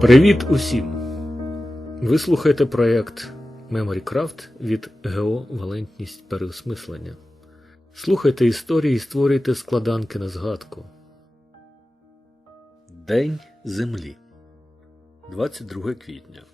Привіт усім! Ви слухаєте проєкт MemoryCraft від ГО Валентність переосмислення. Слухайте історії і створюйте складанки на згадку. День Землі 22 квітня.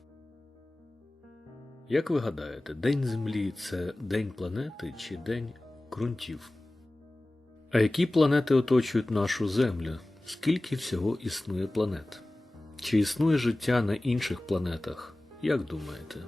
Як ви гадаєте, День Землі це День планети чи День ґрунтів? А які планети оточують нашу Землю? Скільки всього існує планет? Чи існує життя на інших планетах? Як думаєте?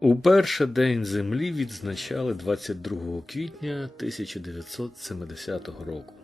Уперше День Землі відзначали 22 квітня 1970 року.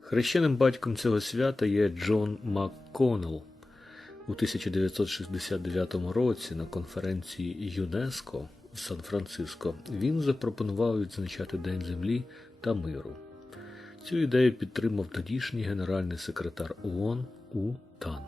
Хрещеним батьком цього свята є Джон МакКоннелл. У 1969 році на конференції ЮНЕСКО в Сан-Франциско він запропонував відзначати День Землі та миру. Цю ідею підтримав тодішній генеральний секретар ООН У Тан.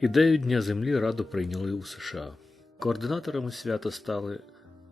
Ідею Дня Землі Раду прийняли у США. Координаторами свята стали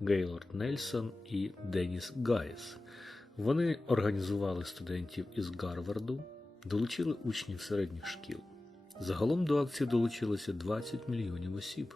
Гейлорд Нельсон і Деніс Гайс. Вони організували студентів із Гарварду, долучили учнів середніх шкіл. Загалом до акції долучилося 20 мільйонів осіб.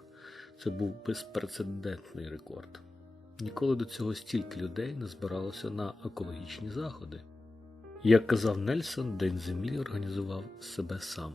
Це був безпрецедентний рекорд. Ніколи до цього стільки людей не збиралося на екологічні заходи. Як казав Нельсон, День Землі організував себе сам.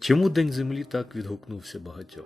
Чому День Землі так відгукнувся багатьом?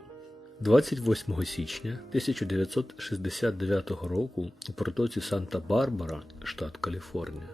28 січня 1969 року у протоці Санта-Барбара, штат Каліфорнія,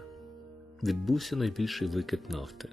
відбувся найбільший викид нафти.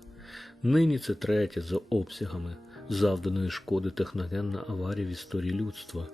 Нині це третя за обсягами завданої шкоди техногенна аварія в історії людства.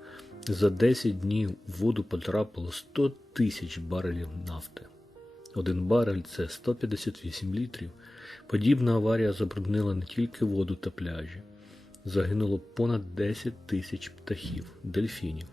За 10 днів в воду потрапило 100 тисяч барелів нафти. Один барель це 158 літрів. Подібна аварія забруднила не тільки воду та пляжі. Загинуло понад 10 тисяч птахів, дельфінів,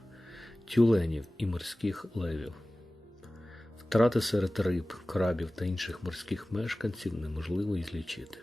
тюленів і морських левів. Втрати серед риб, крабів та інших морських мешканців неможливо і злічити.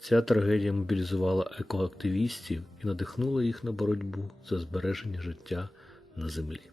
Ця трагедія мобілізувала екоактивістів і надихнула їх на боротьбу за збереження життя на землі.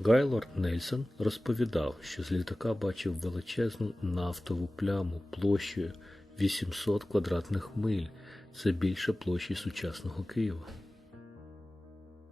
Гайлорд Нельсон розповідав, що з літака бачив величезну нафтову пляму площею 800 квадратних миль. Це більше площі сучасного Києва.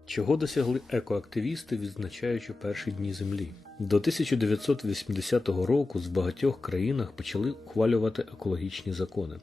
Чого досягли екоактивісти, відзначаючи перші дні землі? До 1980 року з багатьох країнах почали ухвалювати екологічні закони.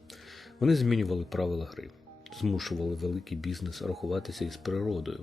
Вони змінювали правила гри, змушували великий бізнес рахуватися із природою.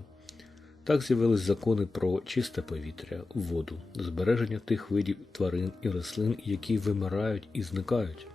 Так з'явились закони про чисте повітря, воду, збереження тих видів тварин і рослин, які вимирають і зникають.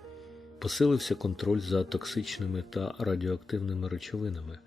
Посилився контроль за токсичними та радіоактивними речовинами.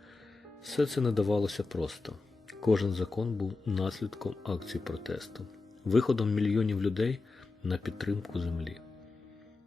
Все це не давалося просто. Кожен закон був наслідком акцій протесту, виходом мільйонів людей на підтримку землі.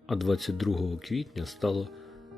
А 22 квітня стало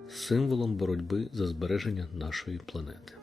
символом боротьби за збереження нашої планети.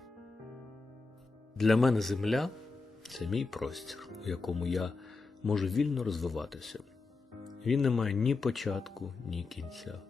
Для мене Земля це мій простір, у якому я можу вільно розвиватися. Він не має ні початку, ні кінця.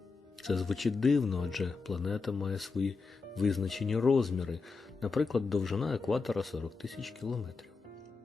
Це звучить дивно, адже планета має свої визначені розміри, наприклад, довжина екватора 40 тисяч кілометрів.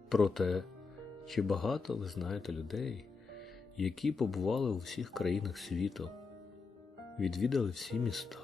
Проте, чи багато ви знаєте людей, які побували у всіх країнах світу, відвідали всі міста,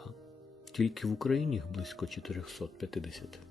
тільки в Україні їх близько 450.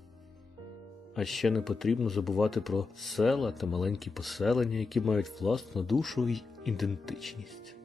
А ще не потрібно забувати про села та маленькі поселення, які мають власну душу і ідентичність.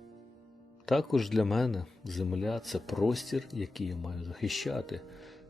Також для мене земля це простір, який я маю захищати,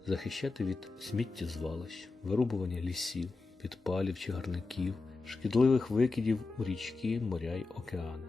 захищати від сміттєзвалищ, вирубування лісів, підпалів чи гарників, шкідливих викидів у річки, моря й океани.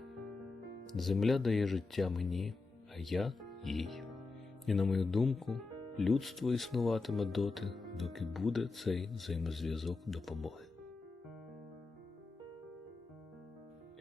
Земля дає життя мені, а я їй. І, на мою думку, людство існуватиме доти, доки буде цей взаємозв'язок допомоги.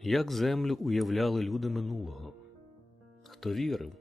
Як землю уявляли люди минулого? Хто вірив,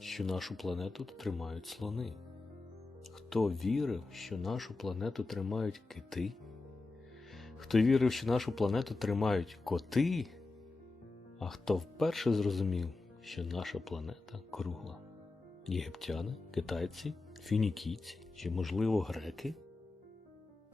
що нашу планету тримають слони? Хто вірив, що нашу планету тримають кити? Хто вірив, що нашу планету тримають коти? А хто вперше зрозумів, що наша планета кругла? Єгиптяни, китайці, фінікійці чи, можливо, греки?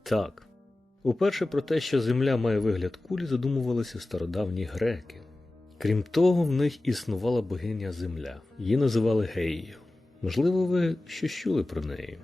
Так. Уперше про те, що Земля має вигляд кулі, задумувалися стародавні греки. Крім того, в них існувала богиня Земля, її називали Геєю. Можливо, ви щось чули про неї.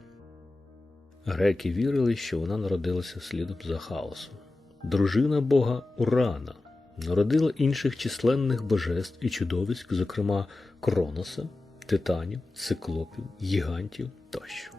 Греки вірили, що вона народилася слідом за хаосом. Дружина бога Урана народила інших численних божеств і чудовиськ, зокрема Кроноса, титанів, циклопів, гігантів тощо.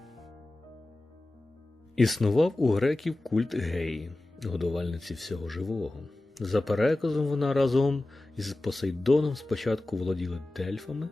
Існував у греків культ геї, годувальниці всього живого. За переказом вона разом із Посейдоном спочатку володіла дельфами,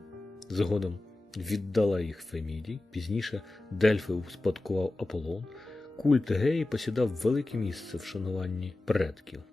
згодом віддала їх Феміді, пізніше Дельфи успадкував Аполлон. Культ геї посідав велике місце в шануванні предків.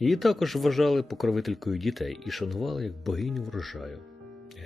Її також вважали покровителькою дітей і шанували як богиню врожаю.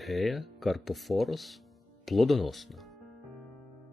Гея Карпофорос плодоносна.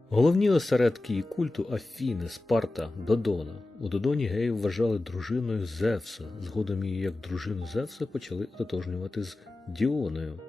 Головні осередки її культу Афіни, Спарта, Додона. У Додоні геїв вважали дружиною Зевса. Згодом її як дружину Зевса почали ототожнювати з Діоною,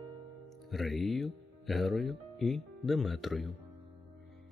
Реєю, Ерою і Деметрою.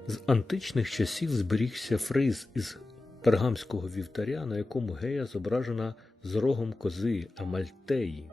З античних часів зберігся фриз із пергамського вівтаря, на якому гея зображена з рогом кози Амальтеї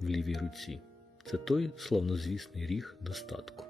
в лівій руці. Це той славнозвісний ріг достатку.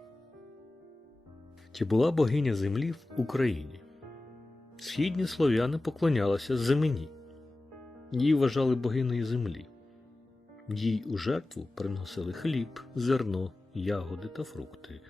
Чи була богиня землі в Україні? Східні слов'яни поклонялися земені. Її вважали богинею землі. Їй у жертву приносили хліб, зерно, ягоди та фрукти.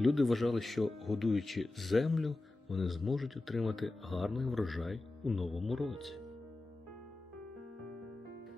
Люди вважали, що, годуючи землю, вони зможуть отримати гарний врожай у новому році.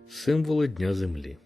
Символи Дня Землі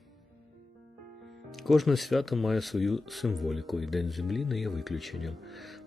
Кожне свято має свою символіку, і День Землі не є виключенням.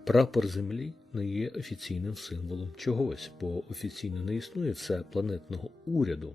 Прапор Землі не є офіційним символом чогось, бо офіційно не існує все планетного уряду.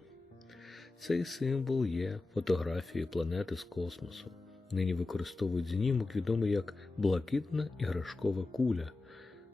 Цей символ є фотографією планети з космосу. Нині використовують знімок, відомий як блакитна іграшкова куля,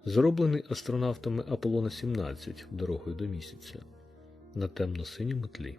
зроблений астронавтами Аполлона 17 дорогою до місяця на темно-синьому тлі.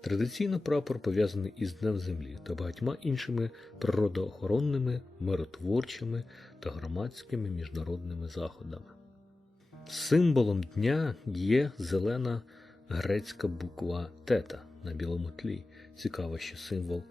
Традиційно прапор пов'язаний із Днем Землі та багатьма іншими природоохоронними, миротворчими та громадськими міжнародними заходами. Символом дня є зелена грецька буква тета на білому тлі. Цікаво, що символ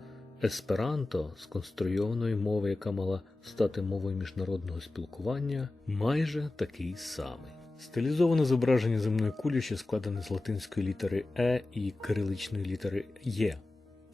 есперанто сконструйованої мови, яка мала стати мовою міжнародного спілкування, майже такий самий. Стилізоване зображення земної кулі, що складене з латинської літери Е і кириличної літери Є,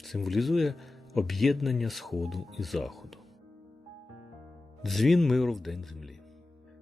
символізує об'єднання Сходу і Заходу. Дзвін миру в День Землі.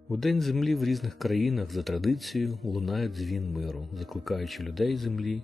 У День Землі в різних країнах за традицією лунає дзвін миру, закликаючи людей Землі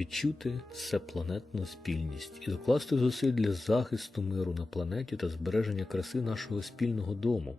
відчути всепланетну спільність і докласти зусиль для захисту миру на планеті та збереження краси нашого спільного дому.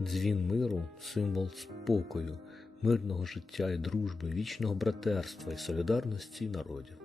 Дзвін миру символ спокою, мирного життя і дружби, вічного братерства і солідарності народів.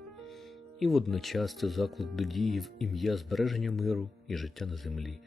І водночас це заклик до дії в ім'я збереження миру і життя на землі,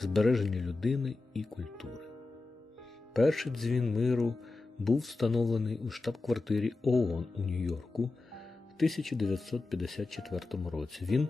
збереження людини і культури. Перший дзвін миру був встановлений у штаб-квартирі ООН у Нью-Йорку в 1954 році. Він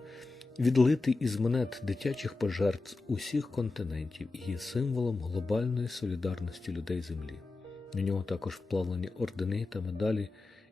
відлитий із монет дитячих пожертв усіх континентів і є символом глобальної солідарності людей Землі. На нього також вплавлені ордени та медалі,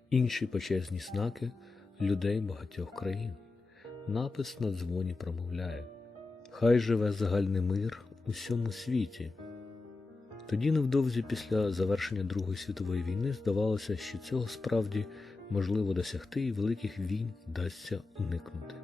інші почесні знаки людей багатьох країн. Напис на дзвоні промовляє: Хай живе загальний мир у всьому світі. Тоді, невдовзі після завершення Другої світової війни, здавалося, що цього справді можливо досягти і великих війн вдасться уникнути.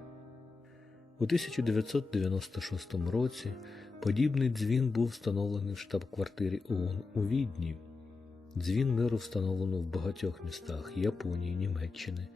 У 1996 році подібний дзвін був встановлений в штаб-квартирі ООН у Відні. Дзвін миру встановлено в багатьох містах Японії, Німеччини,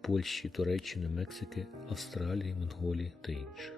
Польщі, Туреччини, Мексики, Австралії, Монголії та інших.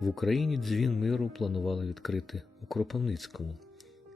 В Україні дзвін миру планували відкрити у Кропивницькому,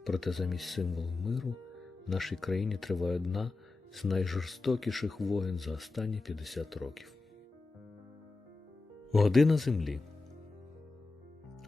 проте замість символу миру в нашій країні триває одна з найжорстокіших воєн за останні 50 років. Година Землі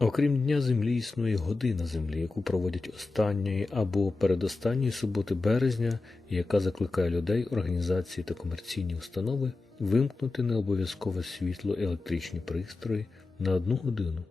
Окрім Дня Землі існує година Землі, яку проводять останньої або передостанньої суботи березня, яка закликає людей, організації та комерційні установи вимкнути необов'язкове світло і електричні пристрої на одну годину,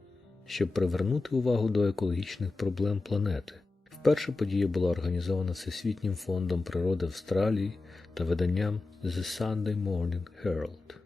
щоб привернути увагу до екологічних проблем планети. Вперше подія була організована Всесвітнім фондом природи Австралії та виданням The Sunday Morning Herald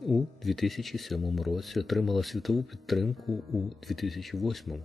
у 2007 році отримала світову підтримку у 2008.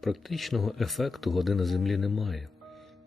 Практичного ефекту година Землі немає,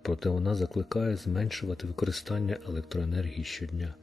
проте вона закликає зменшувати використання електроенергії щодня,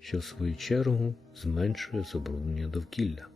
що в свою чергу зменшує забруднення довкілля.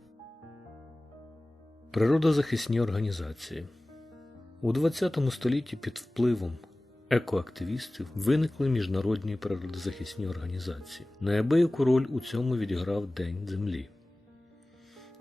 Природозахисні організації у ХХ столітті під впливом екоактивістів виникли міжнародні природозахисні організації. Неабияку роль у цьому відіграв День Землі.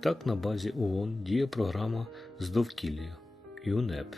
Так, на базі ООН діє програма з довкілля ЮНЕП.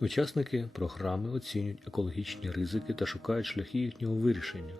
Учасники програми оцінюють екологічні ризики та шукають шляхи їхнього вирішення.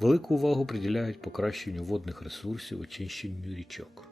Велику увагу приділяють покращенню водних ресурсів, очищенню річок.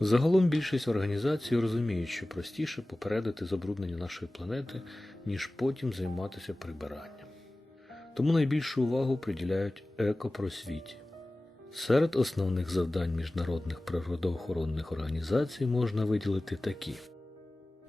Загалом більшість організацій розуміють, що простіше попередити забруднення нашої планети, ніж потім займатися прибиранням. Тому найбільшу увагу приділяють екопросвіті. Серед основних завдань міжнародних природоохоронних організацій можна виділити такі: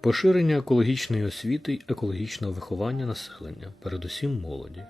поширення екологічної освіти й екологічного виховання населення, передусім молоді,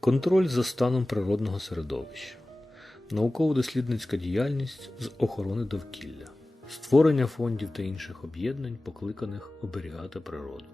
контроль за станом природного середовища, науково-дослідницька діяльність з охорони довкілля, створення фондів та інших об'єднань, покликаних оберігати природу,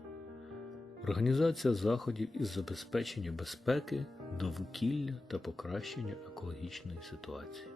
організація заходів із забезпечення безпеки, довкілля та покращення екологічної ситуації.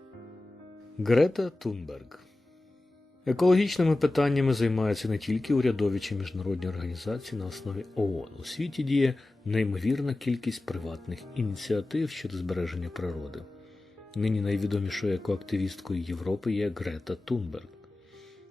Грета Тунберг Екологічними питаннями займаються не тільки урядові чи міжнародні організації на основі ООН. У світі діє неймовірна кількість приватних ініціатив щодо збереження природи. Нині найвідомішою екоактивісткою Європи є Грета Тунберг.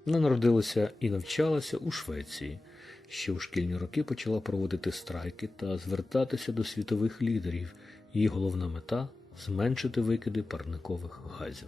Вона народилася і навчалася у Швеції. Ще у шкільні роки почала проводити страйки та звертатися до світових лідерів. Її головна мета зменшити викиди парникових газів.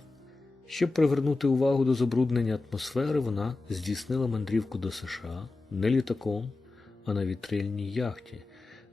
Щоб привернути увагу до забруднення атмосфери, вона здійснила мандрівку до США не літаком, а на вітрильній яхті.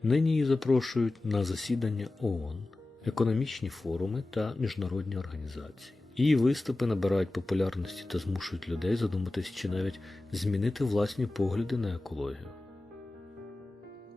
Нині її запрошують на засідання ООН, економічні форуми та міжнародні організації. Її виступи набирають популярності та змушують людей задуматись чи навіть змінити власні погляди на екологію.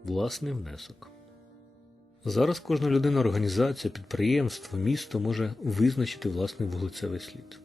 Власний внесок. Зараз кожна людина, організація, підприємство, місто може визначити власний вуглецевий слід.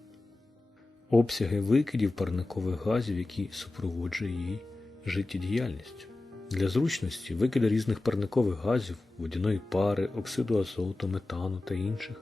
Обсяги викидів парникових газів, які супроводжує її життєдіяльність. Для зручності викиди різних парникових газів, водяної пари, оксиду азоту, метану та інших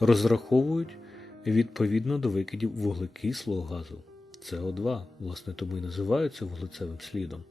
розраховують відповідно до викидів вуглекислого газу СО2, власне, тому і називаються вуглецевим слідом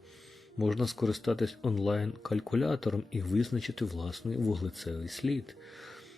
можна скористатись онлайн-калькулятором і визначити власний вуглецевий слід.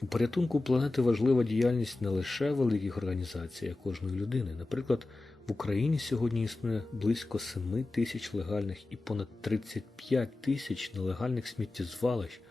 У порятунку планети важлива діяльність не лише великих організацій, а кожної людини. Наприклад, в Україні сьогодні існує близько 7 тисяч легальних і понад 35 тисяч нелегальних сміттєзвалищ.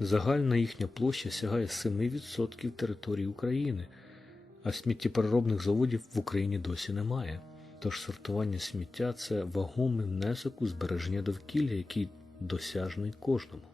Загальна їхня площа сягає 7% території України, а сміттєпереробних заводів в Україні досі немає. Тож сортування сміття це вагомий внесок у збереження довкілля, який досяжний кожному.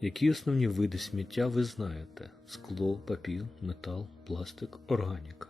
Які основні види сміття ви знаєте: скло, папір, метал, пластик, органіка?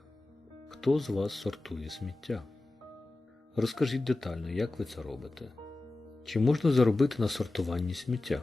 Хто з вас сортує сміття? Розкажіть детально, як ви це робите. Чи можна заробити на сортуванні сміття?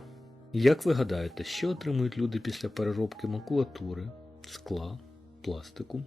Як ви гадаєте, що отримують люди після переробки макулатури, скла, пластику?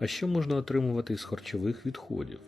А що можна отримувати із харчових відходів?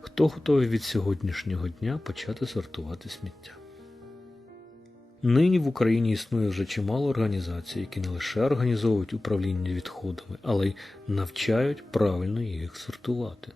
Хто готовий від сьогоднішнього дня почати сортувати сміття? Нині в Україні існує вже чимало організацій, які не лише організовують управління відходами, але й навчають правильно їх сортувати.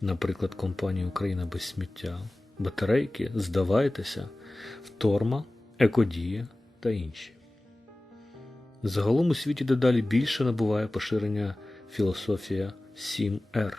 Наприклад, компанія Україна без сміття, батарейки, здавайтеся, Вторма, Екодія та інші. Загалом у світі дедалі більше набуває поширення Філософія 7R.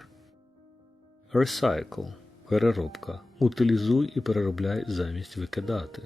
Recycle переробка. Утилізуй і переробляй замість викидати.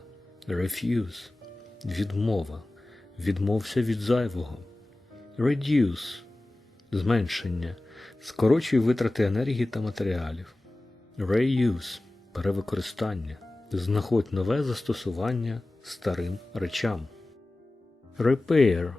Refuse відмова. Відмовся від зайвого. Reduce зменшення. Скорочуй витрати енергії та матеріалів. Reuse перевикористання. Знаходь нове застосування старим речам. Repair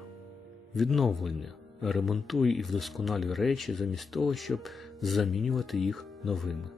відновлення ремонтуй і вдосконалюй речі замість того, щоб замінювати їх новими.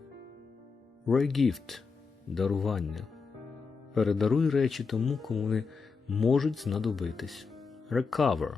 Regift дарування. Передаруй речі тому, кому вони можуть знадобитись. Recover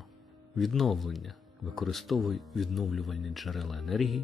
відновлення. Використовуй відновлювальні джерела енергії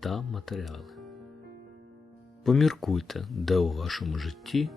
та матеріали. Поміркуйте, де у вашому житті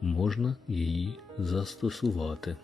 можна її застосувати.